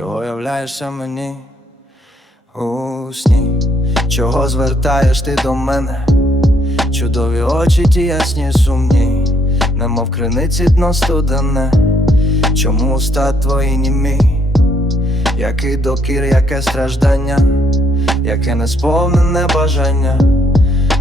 являєшся мені у сні. Чого звертаєш ти до мене? Чудові очі, ті ясні сумні, немов криниці дно студене. Чому уста твої німі? Який докір, яке страждання, яке несповнене бажання,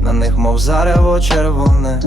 на них, мов зарево червоне,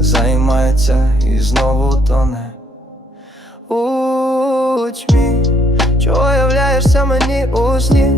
займається і знову тоне. У тьмі, чого мені у сні?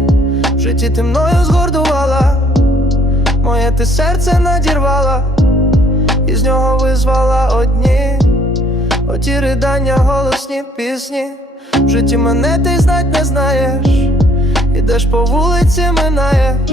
В житті ти мною згордувала, моє ти серце надірвала, і з нього визвала одні, оті ридання, голосні пісні. В житті мене ти знать не знаєш, ідеш по вулиці, минаєш.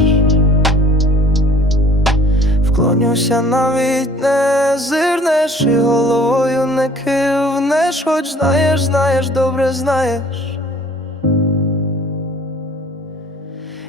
Вклонюся навіть не зирнеш і головою не кивнеш, хоч знаєш, знаєш, добре знаєш.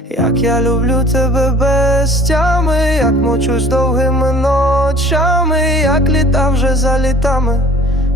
Як я люблю тебе без тями, як мочусь довгими ночами, як літа вже за літами,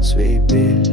свій біль,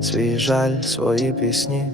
свій жаль, свої пісні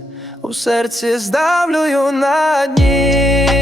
у серці здавлюю на дні.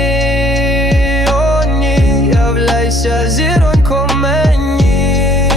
О, ні, являйся зіронько мені,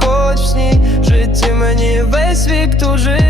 хоч в сні житті мені весь вік тужити,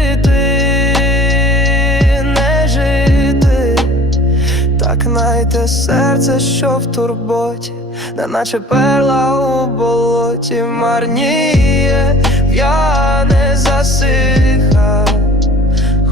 Так найте серце, що в турботі, неначе перла у болоті. Марніє, в'яне засиха,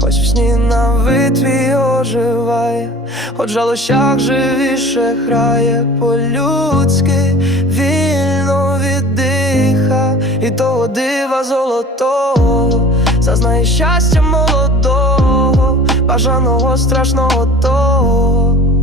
хоч в сні на витві оживає, хоч жалощах живіше грає. По-людськи, вільно віддиха, і того дива золотого, зазнає щастя молодого, бажаного страшного того.